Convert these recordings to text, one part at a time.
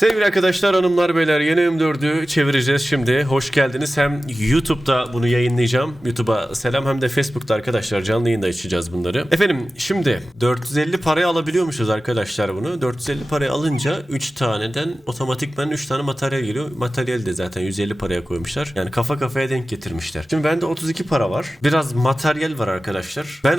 Sevgili arkadaşlar, hanımlar, beyler yeni M4'ü çevireceğiz şimdi. Hoş geldiniz. Hem YouTube'da bunu yayınlayacağım. YouTube'a selam hem de Facebook'ta arkadaşlar canlı yayında açacağız bunları. Efendim şimdi 450 paraya alabiliyormuşuz arkadaşlar bunu. 450 paraya alınca 3 taneden otomatikman 3 tane materyal geliyor. Materyal de zaten 150 paraya koymuşlar. Yani kafa kafaya denk getirmişler. Şimdi bende 32 para var. Biraz materyal var arkadaşlar. Ben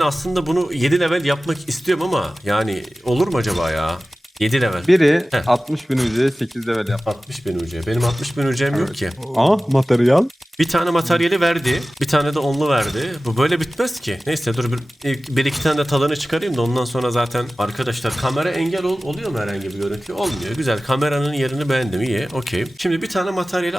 aslında bunu 7 level yapmak istiyorum ama yani olur mu acaba ya? 7 level. Biri Heh. 60 bin UC'ye 8 level yap. 60 bin UC. Benim 60 bin UC'm yok ki. Aa materyal. Bir tane materyali verdi. Bir tane de onlu verdi. Bu böyle bitmez ki. Neyse dur bir, ilk bir iki tane de tadını çıkarayım da ondan sonra zaten arkadaşlar kamera engel ol- oluyor mu herhangi bir görüntü? Olmuyor. Güzel. Kameranın yerini beğendim. iyi. Okey. Şimdi bir tane materyali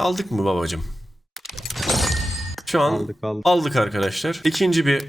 aldık mı babacım? Şu an Aldık, aldık. aldık arkadaşlar. İkinci bir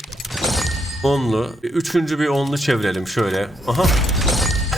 onlu. Üçüncü bir onlu çevirelim şöyle. Aha.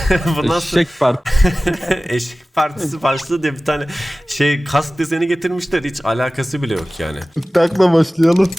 Bu nasıl? Eşek part. Eşek partisi başladı diye bir tane şey kask deseni getirmişler hiç alakası bile yok yani. Takla başlayalım.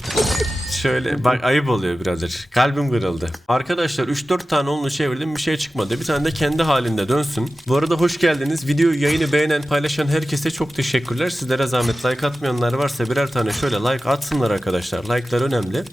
Şöyle bak ayıp oluyor birazcık. Kalbim kırıldı. Arkadaşlar 3-4 tane onunla çevirdim bir şey çıkmadı. Bir tane de kendi halinde dönsün. Bu arada hoş geldiniz. Videoyu yayını beğenen paylaşan herkese çok teşekkürler. Sizlere zahmet like atmayanlar varsa birer tane şöyle like atsınlar arkadaşlar. Like'lar önemli.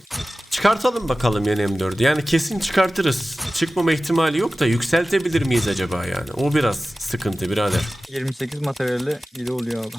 Çıkartalım bakalım yeni M4'ü. Yani kesin çıkartırız. Çıkmama ihtimali yok da yükseltebilir miyiz acaba yani? O biraz sıkıntı birader. 28 materyali 7 oluyor abi.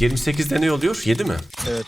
28'de ne oluyor? 7 mi? Evet.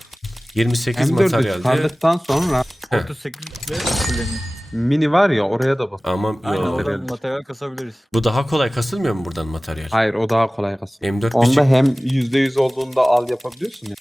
28 M4'ü materyalde. çıkardıktan sonra 38 ve fulleniyor. mini var ya oraya da bas. Ama Aynen yo, oradan materyal. materyal kasabiliriz. bu daha kolay kasılmıyor mu buradan materyal? Hayır o daha kolay kasım. M4 bir Onda çık- hem %100 olduğunda al yapabiliyorsun ya.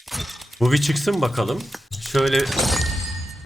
bu bir çıksın bakalım. Şöyle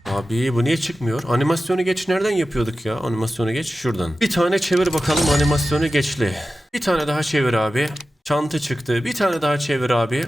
Abi bu niye çıkmıyor? Animasyonu geç nereden yapıyorduk ya? Animasyonu geç şuradan. Bir tane çevir bakalım animasyonu geçli. Bir tane daha çevir abi. Çanta çıktı. Bir tane daha çevir abi.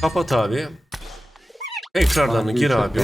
Kapat abi. Tekrardan gir abi.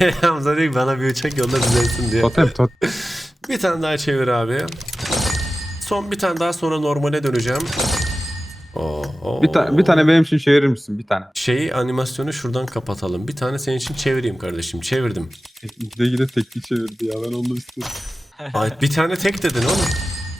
Bir Hamza diyor ki, bana bir uçak yolla düzelsin diye. Totem totem. Bir tane daha çevir abi. Son bir tane daha sonra normale döneceğim. Oo, oo. Bir, ta- bir tane benim için çevirir misin? Bir tane. Şeyi animasyonu şuradan kapatalım. Bir tane senin için çevireyim kardeşim. Çevirdim. İkide yine tekli çevirdi ya ben onu istiyorum. Ay, bir tane tek dedin oğlum.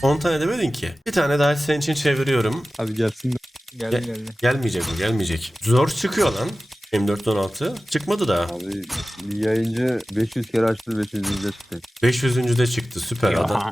10 tane demedin ki. Bir tane daha senin için çeviriyorum. Hadi gelsin de. Geldi Gel- geldi. Gelmeyecek bu gelmeyecek. Zor çıkıyor lan. M416 çıkmadı daha. Abi bir yayıncı 500 kere açtı 500. de çıktı. 500. de çıktı süper. Adam,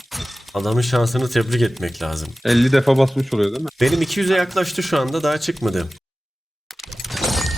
adamın şansını tebrik etmek lazım. 50 defa basmış oluyor değil mi? Benim 200'e yaklaştı şu anda daha çıkmadı.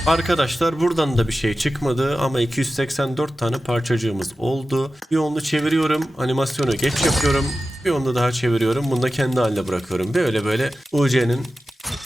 Arkadaşlar buradan da bir şey çıkmadı ama 284 tane parçacığımız oldu. Bir onu çeviriyorum. Animasyonu geç yapıyorum. Bir onu daha çeviriyorum. Bunu da kendi haline bırakıyorum. Böyle böyle UC'nin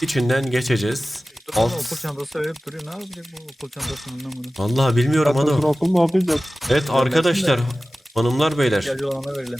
içinden geçeceğiz. Bana okul çantası verip duruyor. Ne yapacak bu okul çantasını anlamadım. Vallahi bilmiyorum adam. okul mu yapacağım? Evet arkadaşlar, hanımlar beyler. Gel olana verelim.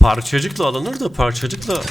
Parçacıkla alınır da parçacıkla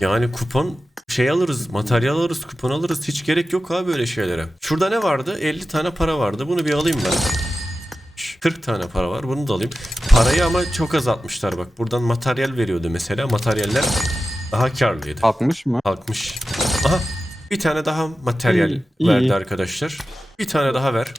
yani kupon şey alırız, materyal alırız, kupon alırız. Hiç gerek yok abi böyle şeylere. Şurada ne vardı? 50 tane para vardı. Bunu bir alayım ben. Şş, 40 tane para var. Bunu da alayım. Parayı ama çok azaltmışlar bak. Buradan materyal veriyordu mesela. Materyaller daha karlıydı. 60 mı? Kalkmış. Aha. Bir tane daha materyal İyi, iyi. verdi arkadaşlar. Bir tane daha ver.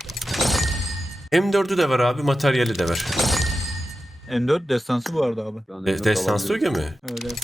M4'ü de ver abi, materyali de ver. M4 destansı bu arada abi. De- Destansı öge mi? Öyle.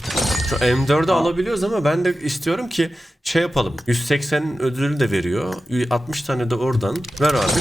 Şu M4'ü alabiliyoruz ama ben de istiyorum ki şey yapalım. 180 ödülü de veriyor. 60 tane de oradan. Ver abi.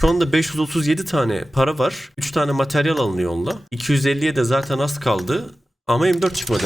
Şu anda 537 tane para var. 3 tane materyal alınıyor onunla. 250'ye de zaten az kaldı. Ama M4 çıkmadı.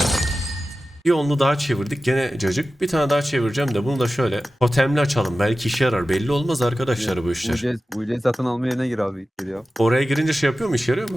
Bir onlu daha çevirdik. Gene cacık. Bir tane daha çevireceğim de bunu da şöyle totemli açalım. Belki işe yarar. Belli olmaz arkadaşlar bu işler. UC, UC satın alma yerine gir abi. Geliyor. Oraya girince şey yapıyor mu? İşe yarıyor mu?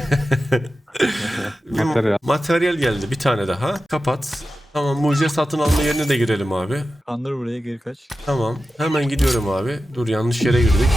Bir Materyal. Materyal geldi. Bir tane daha. Kapat. Tamam mucize satın alma yerine de girelim abi. Kandır buraya geri kaç. Tamam. Hemen gidiyorum abi. Dur yanlış yere girdik.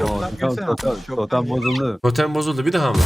Yok Oo, lan, totem, bozuldu. Totem bozuldu. Bir daha mı?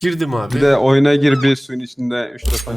Girdim abi. Bir de oyuna gir bir suyun içinde 3 defa.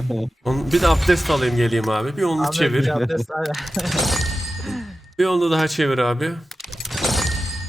Bir de abdest alayım geleyim abi. Bir onu Ahmet, çevir. bir abdest- aynen. Bir onu daha çevir abi.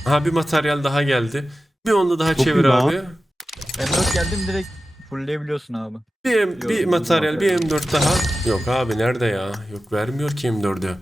Ha bir materyal daha geldi. Bir onu daha Çok çevir iyi lan. abi. M4 geldim direkt fullleyebiliyorsun abi. Bir, bir Yok, materyal, bir materyal. M4 daha. Yok abi nerede ya? Yok vermiyor ki M4'ü.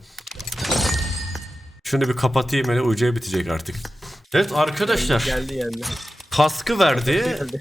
Şunu bir kapatayım hele ucuya bitecek artık. Evet arkadaşlar Geldi geldi. kaskı verdi. Geldi.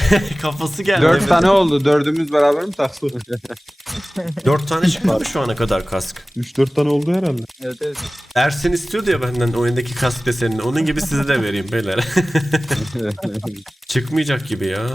Kafası geldi. Dört tane oldu. Dördümüz beraber mi taktık? Dört tane çıktı mı şu ana kadar kask? Üç dört tane oldu herhalde. Evet evet. Ersin istiyordu ya benden oyundaki kask desenini. Onun gibi size de vereyim beyler. Çıkmayacak gibi ya.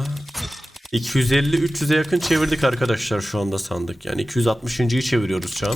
250-300'e yakın çevirdik arkadaşlar şu anda sandık. Yani 260.yi çeviriyoruz şu an.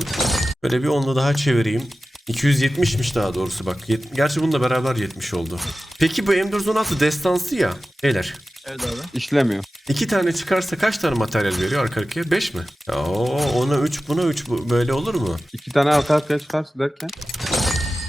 Böyle bir onlu daha çevireyim. 270'miş daha doğrusu bak. Yet- Gerçi bununla beraber 70 oldu. Peki bu M416 destansı ya. Beyler. Evet abi. İşlemiyor. iki tane çıkarsa kaç tane materyal veriyor arka arkaya? 5 mi? Oo, ona 3 buna 3 bu böyle olur mu? İki tane arka arkaya çıkarsa derken.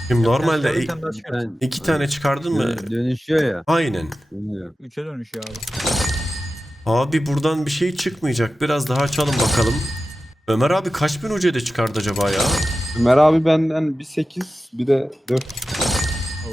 Şimdi normalde i- çıkar. Sen- iki tane çıkardın mı? Dön- Dönüşüyor ya. Aynen. Dönüyor. Üçe dönüşüyor abi. Abi buradan bir şey çıkmayacak. Biraz daha açalım bakalım. Ömer abi kaç bin UC'de çıkardı acaba ya? Ömer abi benden bir sekiz bir de dört. Oo.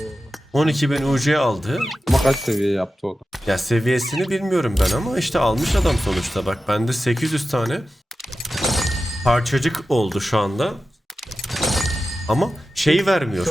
12 bin UC aldı. Ama kaç seviye yaptı o da? Ya seviyesini bilmiyorum ben ama işte almış adam sonuçta. Bak bende 800 tane parçacık oldu şu anda. Ama şeyi vermiyor.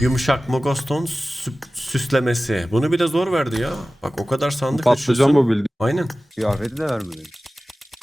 Yumuşak Mogoston sü- süslemesi. Bunu bile zor verdi ya. Bak o kadar sandık Patlıcan açıyorsun. mı bildi? Aynen. Kıyafeti de vermedi.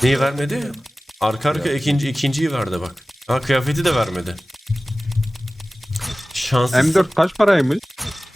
Neyi vermedi? Arka arka ikinci ikinciyi verdi bak. Ha kıyafeti de vermedi. Şanssız. M4 kaç paraymış?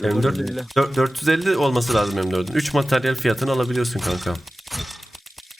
M4 450. Dö- 450 olması lazım M4'ün. 3 materyal fiyatını alabiliyorsun kanka.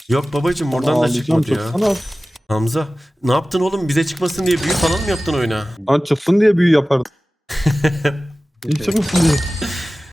Yok babacım oradan da çıkmadı ya. çıksana. Hamza ne yaptın oğlum bize çıkmasın diye büyü falan mı yaptın oyuna? Lan çıksın diye büyü yapardım. İyi çıkmasın diye.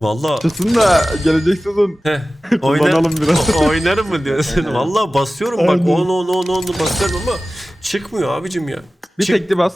Valla Çıksın da gelecek sezon heh, oyna, kullanalım biraz. o- oynarım mı diyorsun? Valla basıyorum bak Aynen. 10 10 10 10 basıyorum ama çıkmıyor abicim ya. Bir Çık- tekli bas.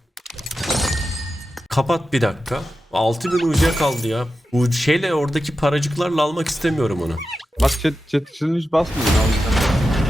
Kapat bir dakika. 6000 UC kaldı ya. Bu şeyle oradaki paracıklarla almak istemiyorum onu. Bak chat, chat için hiç basmıyor.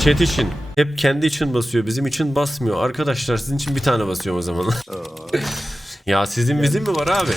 Chat için. Hep kendi için basıyor. Bizim için basmıyor. Arkadaşlar sizin için bir tane basıyorum o zaman. ya sizin bizim mi var abi?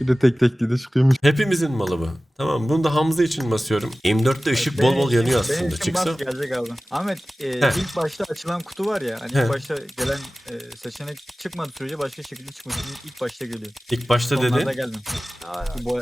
Bir de tek tekli de çıkıyormuş. Hepimizin malı bu. Tamam bunu da Hamza için basıyorum. M4'te ışık bol bol yanıyor aslında. Çıksa. gelecek abi. Ahmet e, ilk başta açılan kutu var ya. Hani ilk başta gelen e, seçenek çıkmadı sürece başka şekilde çıkmasın. İlk başta geliyor. İlk başta Sonlarda dedi. gelmem. Bu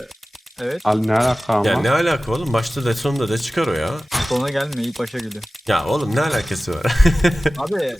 Evet. Al ne alaka ama. Ya ne alaka oğlum? Başta da sonunda da çıkar o ya. Sonra gelmiyor. ilk başa geliyor. Ya oğlum ne alakası var? Abi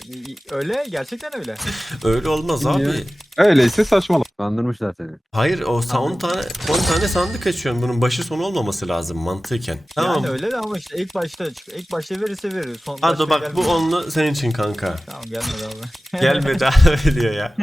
öyle. Gerçekten öyle. Öyle olmaz abi. Öyleyse saçmalama. Kandırmışlar seni. Hayır o sa- 10 Anladım. tane 10 tane sandık açıyorsun. Bunun başı sonu olmaması lazım mantıken. Tamam. Yani öyle de ama işte ilk başta çık. İlk başta verirse verir. Son Hadi başta bak bu gelmiyor. onlu senin için kanka. Tamam gelmedi abi. Gelmedi abi diyor ya.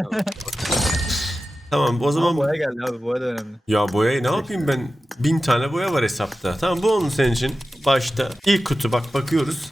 Tamam o Ama zaman boya geldi abi. Boya da önemli. ya boyayı ne yapayım ben? Bin tane boya var hesapta. Tamam bu onun senin için. Başta ilk kutu bak bakıyoruz.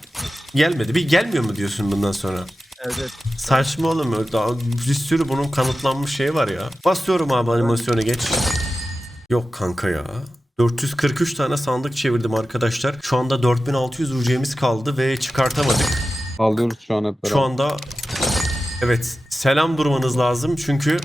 Gelmedi. Bir gelmiyor mu diyorsun bundan sonra? Evet. Saçma oğlum. Daha bir sürü bunun kanıtlanmış şeyi var ya. Basıyorum abi animasyonu geç. Yok kanka ya. 443 tane sandık çevirdim arkadaşlar. Şu anda 4600 UC'miz kaldı ve çıkartamadık. Alıyoruz şu an hep beraber. Şu anda evet selam durmanız lazım çünkü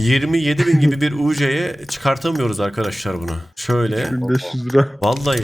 27 bin gibi bir UC'ye çıkartamıyoruz arkadaşlar bunu. Şöyle 1500 lira. vallahi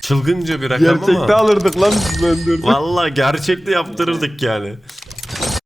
çılgınca bir rakam Gerçekte ama alırdık lan biz ben vallahi gerçekte yaptırırdık yani.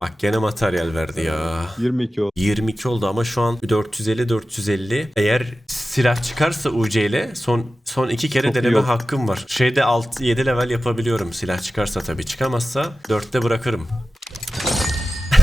Bak gene materyal verdi ya. 22 oldu. 22 oldu ama şu an 450 450. Eğer silah çıkarsa UC ile son son iki kere Çok deneme hakkım var. Şeyde 6 7 level yapabiliyorum silah çıkarsa tabii. Çıkamazsa 4'te bırakırım.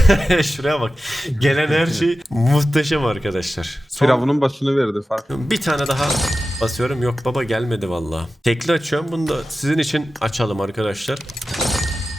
Şuraya bak. Gelen her şey muhteşem arkadaşlar. Son- Firavun'un başını verdi fark. bir tane daha basıyorum. Yok baba gelmedi valla. Tekli açıyorum. Bunu da sizin için açalım arkadaşlar.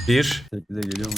1, Tekli de geliyor mu?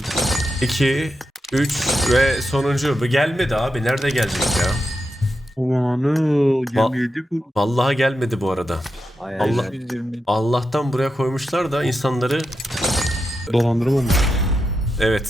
2, 3 ve sonuncu. Bu gelmedi abi. Nerede gelecek ya? Va- 27 bu. Vallahi gelmedi bu arada. Ay, Allah- ay, ay. 120. Allah'tan buraya koymuşlar da insanları Dolandırma mı? evet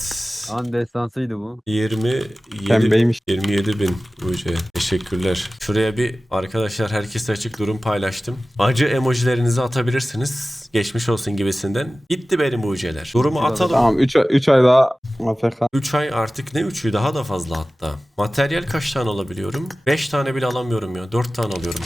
An destansıydı bu. 27 Pembeymiş. 27 bin UC. Teşekkürler. Şuraya bir arkadaşlar herkes açık durum paylaştım. Acı emojilerinizi atabilirsiniz. Geçmiş olsun gibisinden. Gitti benim UC'ler. Durumu atalım. Tamam 3 3 ay daha AFK. 3 ay artık ne 3'ü daha da fazla hatta. Materyal kaç tane alabiliyorum? 5 tane bile alamıyorum ya. 4 tane alıyorum.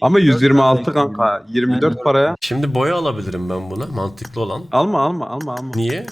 Ama 126 kanka. 24 paraya. Şimdi boya alabilirim ben buna. Mantıklı olan. Alma alma alma alma. Niye?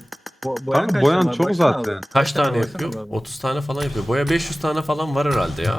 Bo boyan Kanka kaç boyan tane var? çok Baksana zaten. abi. Kaç tane baksana yapıyor? abi. 30 tane falan yapıyor. Boya 500 tane falan var herhalde ya.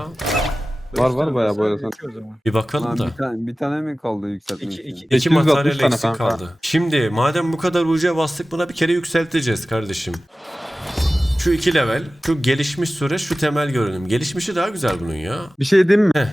Var, var tane bayağı sen- yetiyor o zaman. Bir bakalım Lan da. bir, tane, bir tane mi kaldı yükseltmek İki- için? iki- İki 860 materyal tane eksik kanka. kaldı. Şimdi madem bu kadar uca bastık buna bir kere yükselteceğiz kardeşim. Şu iki level, şu gelişmiş süre, şu temel görünüm. Gelişmişi daha güzel bunun ya. Bir şey diyeyim mi? Heh.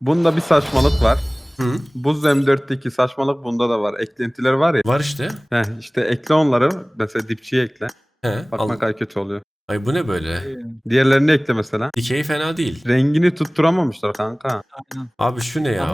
Bunda bir saçmalık var. Hı, Buz M4'teki saçmalık bunda da var. Eklentiler var ya. var işte. Heh, işte ekle onları. Mesela dipçiyi ekle. He, Bak al- ne kadar kötü oluyor. Ay bu ne böyle? Ee, Diğerlerini ekle mesela. Dikey fena değil. Rengini tutturamamışlar kanka. Aynen. Abi şu ne ya?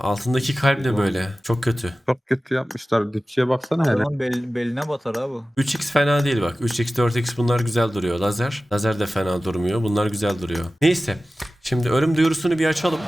Altındaki kalp ne böyle? Çok kötü. Çok kötü yapmışlar. Dipçiye baksana hele. Bel, beline batar abi. 3x fena değil bak. 3x 4x bunlar güzel duruyor. Lazer. Lazer de fena durmuyor. Bunlar güzel duruyor. Neyse. Şimdi ölüm duyurusunu bir açalım.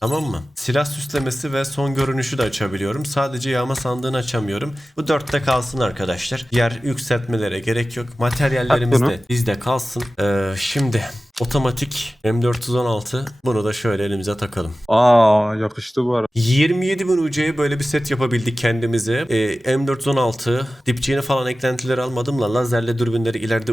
Tamam mı? Silah süslemesi ve son görünüşü de açabiliyorum. Sadece yağma sandığını açamıyorum. Bu dörtte kalsın arkadaşlar. Diğer yükseltmelere gerek yok. Materyallerimiz de bizde kalsın. Ee, şimdi otomatik M416 bunu da şöyle elimize takalım. Aa yakıştı bu arada. 27 bin UC'ye böyle bir set yapabildik kendimize. Ee, M416 dipçiğini falan eklentileri almadım da lazerle dürbünleri ileride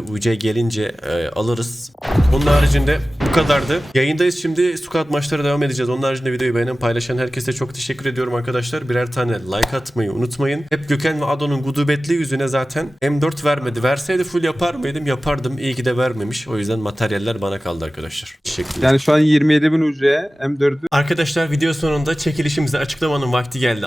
UC gelince e, alırız. Onun haricinde bu kadardı. Yayındayız şimdi. Squad maçlara devam edeceğiz. Onun haricinde videoyu beğenen paylaşan herkese çok teşekkür ediyorum arkadaşlar. Birer tane like atmayı unutmayın. Hep Gökhan ve Ado'nun gudubetli yüzüne zaten M4 vermedi. Verseydi full yapar mıydım? Yapardım. İyi ki de vermemiş. O yüzden materyaller bana kaldı arkadaşlar. Teşekkürler. Yani şu an 27 bin UC'ye M4'ü Arkadaşlar video sonunda çekilişimizi açıklamanın vakti geldi.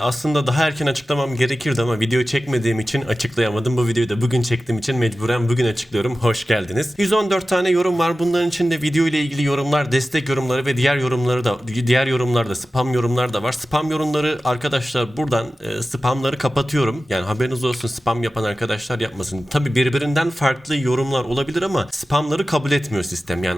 Aslında daha erken açıklamam gerekirdi ama video çekmediğim için açıklayamadım. Bu videoyu da bugün çektiğim için mecburen bugün açıklıyorum. Hoş geldiniz. 114 tane yorum var. Bunların içinde video ile ilgili yorumlar, destek yorumları ve diğer yorumları da diğer yorumlarda spam yorumlar da var. Spam yorumları arkadaşlar buradan e, spamları kapatıyorum. Yani haberiniz olsun spam yapan arkadaşlar yapmasın. Tabi birbirinden farklı yorumlar olabilir ama spamları kabul etmiyor sistem. Yani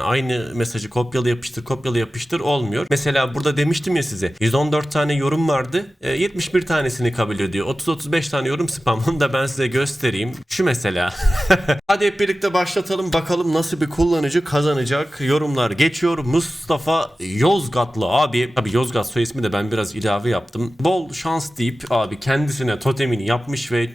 aynı mesajı kopyala yapıştır kopyala yapıştır olmuyor. Mesela burada demiştim ya size 114 tane yorum vardı. E, 71 tanesini kabul ediyor. 30-35 tane yorum spam. Onu da ben size göstereyim. Şu mesela. Hadi hep birlikte başlatalım. Bakalım nasıl bir kullanıcı kazanacak. Yorumlar geçiyor. Mustafa Yozgatlı abi. Abi Yozgat soy ismi de ben biraz ilave yaptım. Bol şans deyip abi kendisine totemini yapmış ve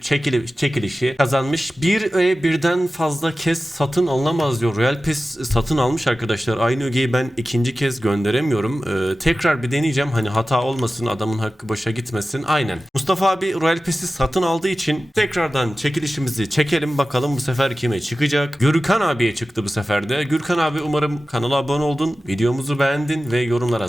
çekili, çekilişi kazanmış. Bir ve birden fazla kez satın alınamaz diyor. Royal Pass satın almış arkadaşlar. Aynı ögeyi ben ikinci kez gönderemiyorum. Ee, tekrar bir deneyeceğim. Hani hata olmasın adamın hakkı boşa gitmesin. Aynen. Mustafa abi Royal Pass'i satın aldığı için tekrardan çekilişimizi çekelim. Bakalım bu sefer kime çıkacak. Gürkan abiye çıktı bu sefer de. Gürkan abi umarım kanala abone oldun. Videomuzu beğendin ve yorumlara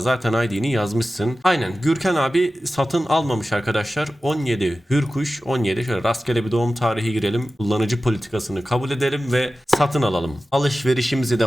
zaten ID'ni yazmışsın. Aynen Gürkan abi satın almamış arkadaşlar. 17 Hürkuş 17 şöyle rastgele bir doğum tarihi girelim. Kullanıcı politikasını kabul edelim ve satın alalım. Alışverişimizi de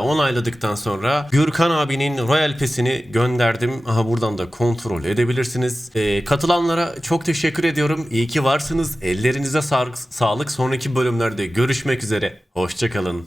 onayladıktan sonra Gürkan abinin Royal Pass'ini gönderdim. Aha buradan da kontrol edebilirsiniz. Ee, katılanlara çok teşekkür ediyorum. İyi ki varsınız. Ellerinize sağlık. Sonraki bölümlerde görüşmek üzere. Hoşçakalın.